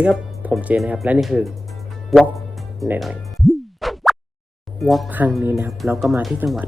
ดีครับ ผมเจนนะครับ และนี่คือ Walk หน่อยๆ Walk ครั้งนี้นะครับ เราก็มาที่จังหวัด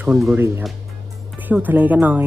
ชนบุรีครับ เที่ยวทะเลกันหน่อย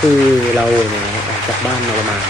คือเราเนี่ยออกจากบ้านมาประมาณ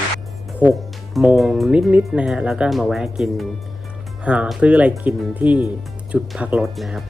6โมงนิดๆนะฮะแล้วก็มาแวะกิน หาซื้ออะไรกินที่จุดพักรถนะครับ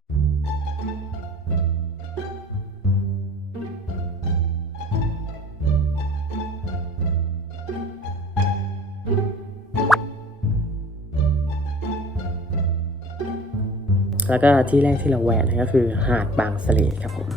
แล้วก็ที่แรกที่เราแวะนะก็คือหาดบางสเสลครับผม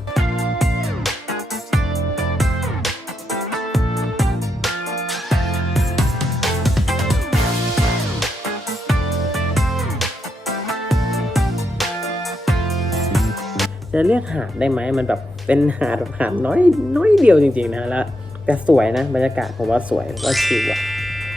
จะเรียกหาดได้ไหมมันแบบเป็นหาดแบบหาดน้อยน้อยเดียวจริงๆนะแล้วแต่สวยนะบรรยากาศผมว่าสวยก็ชิลอะ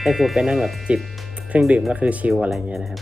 ให้คุณไปนั่งแบบจิบเครื่องดื่มก็คือชิลอะไรเงี้ยนะครับ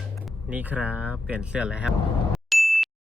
นี่ครับ เปลี่ยนเสื้อแล้วครับ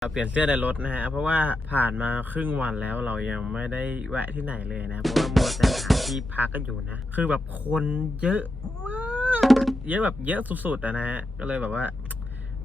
เปลี่ยนเสื้อในรถนะฮะ เพราะว่าผ่านมาครึ่งวันแล้วเรายังไม่ได้แวะที่ไหนเลยนะ เพราะว่ามัวแต่หาที่พักกันอยู่นะ คือแบบคนเยอะมาก เยอะแบบเยอะสุดๆอะนะฮะ ก็เลยแบบว่า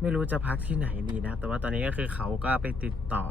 ไม่รู้จะพักที่ไหนดีนะ แต่ว่าตอนนี้ก็คือเขาก็ไปติดต่อ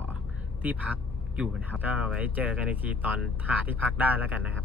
ที่พักอยู่นะครับ ก็ไว้เจอกันอีกทีตอนหาที่พักได้แล้วกันนะครับ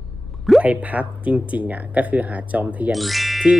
ไปพักจริงๆอะก็คือหาจอมเทียนที่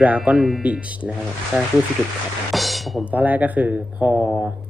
Dragon Beach นะครับถ้าพูดที่จุดขายผมตอนแรกก็คือพอ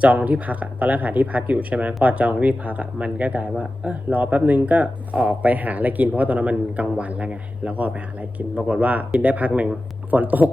จองที่พักอะตอนแรกหาที่พักอยู่ใช่ไหมพอจองที่พักอะมันก็กลายว่าเออรอแป๊บนึงก็ออกไปหาอะไรกินเพราะว่าตอนนั้นมันกลางวันแล้วไงแล้วก็ออกไปหาอะไรกินปรากฏว่ากินได้พักหนึ่งฝนตก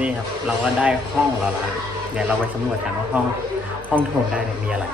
นี่ครับ เราก็ได้ห้องเราล้วเดี๋ยวเราไปสำรวจกันว่าห้องห้องโถงได้เนี่ยมีอะไร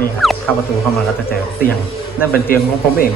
นี่ครับเข้าประตูเข้ามาก็จะเจอเตียง นั่นเป็นเตียงของผมเอง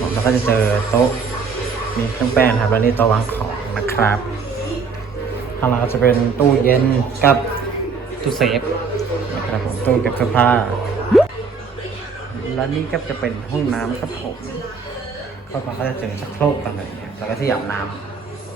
ผมแล้วก็จะเจอโต๊ะมีเครื่องแป้งครับแล้วนี่โต๊ะวางของนะครับข้างหลังก็จะเป็นตู้เย็นกับตู้เซฟนะครับผมตู้เก็บเสื้อผ้าและนี่ก็จะเป็นห้องน้ำครับผมเข้ามาก็จะเจอชักโครกต่างๆเนี่ย แล้วก็ที่อาบน้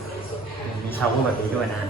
ำมีเชาห้องแบบนี้ด้วยนะ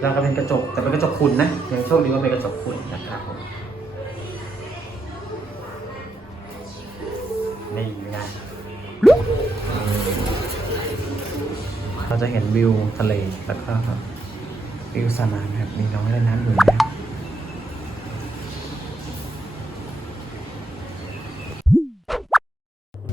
แล้วก็เป็นกระจกแต่เป็นกระจกขุ่นะยังโชคดีว่าเป็นกระจกขุ่นนะครับผมนี่ไงเราจะเห็นวิวทะเลแล้วก็วิวสระน้ำครับมีน้องเล่นน้ำอยู่นะ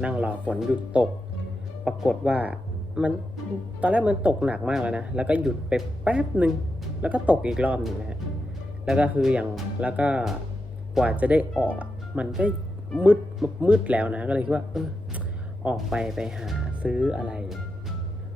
นั่งรอฝนหยุดตก ปรากฏว่ามันตอนแรกมันตกหนักมากแล้วนะ แล้วก็หยุดไปแป๊บหนึ่งแล้วก็ตกอีกรอบหนึ่งนะฮะ แล้วก็คืออย่างแล้วก็กว่าจะได้ออกมันก็มืดมืดแล้วนะ ก็เลยคิดว่าเออออกไปไปหาซื้ออะไร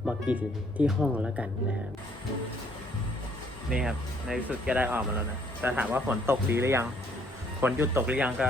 มากินที่ห้องแล้วกันนะครับนี่ครับ ในที่สุดก็ได้ออกมาแล้วนะแต่ถามว่าฝนตกดีหรือยังฝนหยุดตกหรือยังก็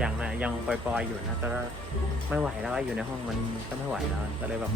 ยังนะยังปล่อยๆอยู่นะแต่ว่าไม่ไหวแล้วอะอยู่ในห้องมันก็ไม่ไหวแล้วก็เลยแบบ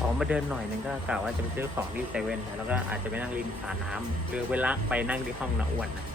ออกมาเดินหน่อยนึงก็กะว่าจะไปซื้อของที่เซเว่นนะแล้วก็อาจจะไปนั่งริมสระน้ำหรือเวลาไปนั่งที่ห้องนะอ้วนนะ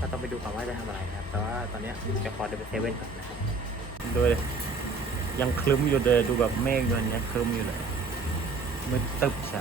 ก็ต้องไปดูก่อนว่าจะทำอะไรนะครับ แต่ว่าตอนเนี้ยจะขอเดินไปเซเว่นก่อนนะครับดูเลยยังคลึ้มอยู่เลยดูแบบเมฆมันยังคลึ้มอยู่เลยมืดตึ๊บใช่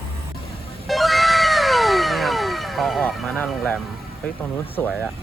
นี่ครับพอออกมาหน้าโรงแรมเฮ้ยตรงนู้นสวยอะ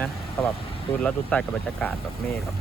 นะก็แบบดูแล้วดูใต้กับบรรยากาศแบบเมฆแบบ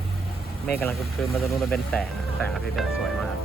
เมฆกำลังคลึ้มๆมาตรงนู้นมันเป็นแสงแสงอาทิตย์สวยมาก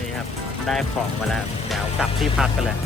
นี่ครับได้ของมาแล้ว เดี๋ยวกลับที่พักกันเลย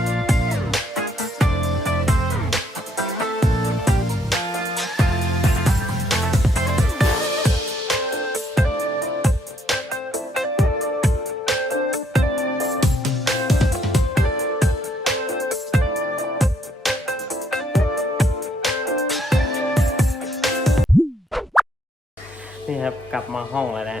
นี่ครับกลับมาห้องแล้วนะ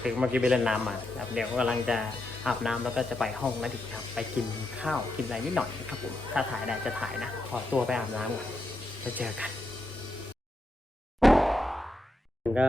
คือเมื่อกี้ไปเล่นน้ำมาครับเดี๋ยวกำลังจะอาบน้ำแล้วก็จะไปห้องแล้วดีครับ ไปกินข้าวกินอะไรนิดหน่อยนะครับผมถ้าถ่ายได้จะถ่ายนะ ขอตัวไปอาบน้ำก่อนจะเจอกันก็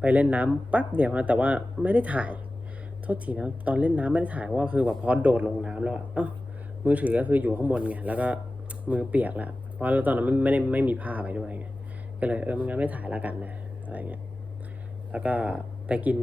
ไปเล่นน้ำแป๊บเดียวนะแต่ว่าไม่ได้ถ่ายโทษทีนะตอนเล่นน้ำไม่ได้ถ่ายว่าคือแบบพอโดดลงน้ำแล้วอะเอ้ามือถือก็คืออยู่ข้างบนไงแล้วก็มือเปียกแล้วเพราะเราตอนนั้นไม่ไม่ได้ไม่มีผ้าไปด้วยไงก็เลยเออมันงั้นไม่ถ่ายแล้วกันนะ อะไรเงี้ย แล้วก็ไปกิน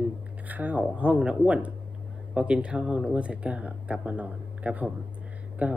ข้าวห้องนะอ้วน พอกินข้าวห้องนะอ้วนเสร็จก็กลับมานอนครับผม ก็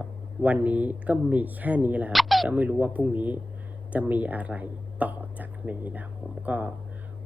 วันนี้ก็มีแค่นี้แหละครับ ก็ไม่รู้ว่าพรุ่งนี้จะมีอะไรต่อจากนี้นะผมก็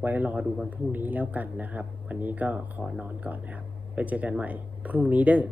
ไว้รอดูวันพรุ่งนี้แล้วกันนะครับ วันนี้ก็ขอนอนก่อนนะครับ ไปเจอกันใหม่ พรุ่งนี้เด้อ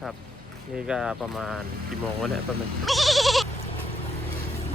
ครับ นี่ก็ประมาณกี่โมงวะเนี่ยประมาณ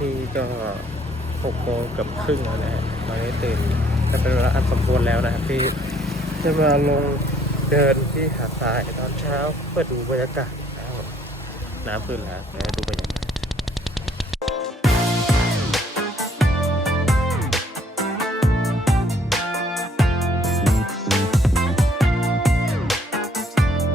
นี่ก็หกโมงเกือบครึ่งแล้วนะฮะตอนนี้ตื่นจะเป็นเวลาอันสมควรแล้วนะครับที่จะมาลงเดินที่หาดทรายตอนเช้าเพื่อดูบรรยากาศน้ำขึ้นแล้วนะดูบรร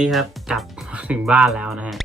นี่ครับกลับถึงบ้านแล้วนะฮะ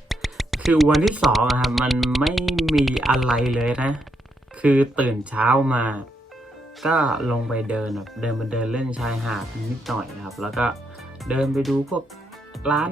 คือวันที่สองครับมันไม่มีอะไรเลยนะ คือตื่นเช้ามา ก็ลงไปเดินแบบเดินไปเดินเล่นชายหาดนิดหน่อยครับ แล้วก็เดินไปดูพวกร้าน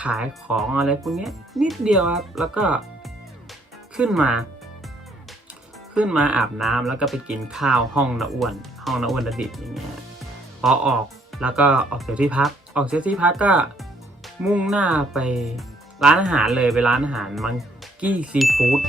ขายของอะไรพวกนี้นิดเดียวครับ แล้วก็ขึ้นมา ขึ้นมาอาบน้ำแล้วก็ไปกินข้าวห้องนาอ้วน ห้องนาอ้วนระดิบอย่างเงี้ยพอออกแล้วก็ออกจากที่พัก ออกจากที่พักก็ มุ่งหน้าไปร้านอาหารเลยไปร้านอาหารมังกี้ซีฟู้ด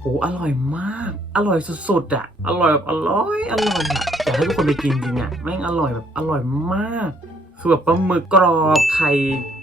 โหอร่อยมาก อร่อยสุดๆอะ อร่อยแบบอร่อยอร่อยอะอยากให้ทุกคนไปกินจริงอะแม่งอร่อยแบบอร่อยมาก คือแบบปลาหมึกกรอบไข่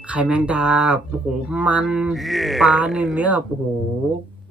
ไข่แมงดาโอ้โหมันปลาเนื้อเนื้อโอ้โห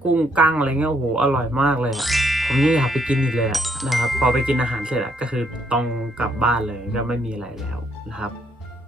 กุ้งกั้งอะไรเงี้ยโอ้โหอร่อยมากเลยอะผมยังอยากไปกินอีกเลยอะนะครับพอไปกินอาหารเสร็จอะก็คือต้องกลับบ้านเลยก็ไม่มีอะไรแล้วนะครับ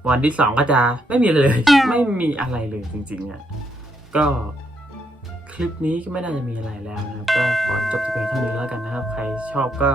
วันที่สองก็จะไม่มีอะไรเลย ไม่มีอะไรเลยจริงๆอะก็ คลิปนี้ก็ไม่น่าจะมีอะไรแล้วนะครับก็ขอจบที่เพียงเท่านี้แล้วกันนะครับ ใครชอบก็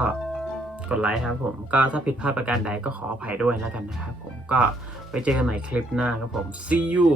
กดไลค์ครับผมก็ถ้าผิดพลาดประการใดก็ขออภัยด้วยแล้วกันนะครับผมก็ไปเจอกันใหม่คลิปหน้าครับผม see you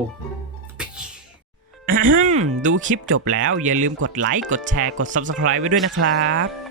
ดูคลิปจบแล้วอย่าลืมกดไลค์กดแชร์กด Subscribe ไว้ด้วยนะครับ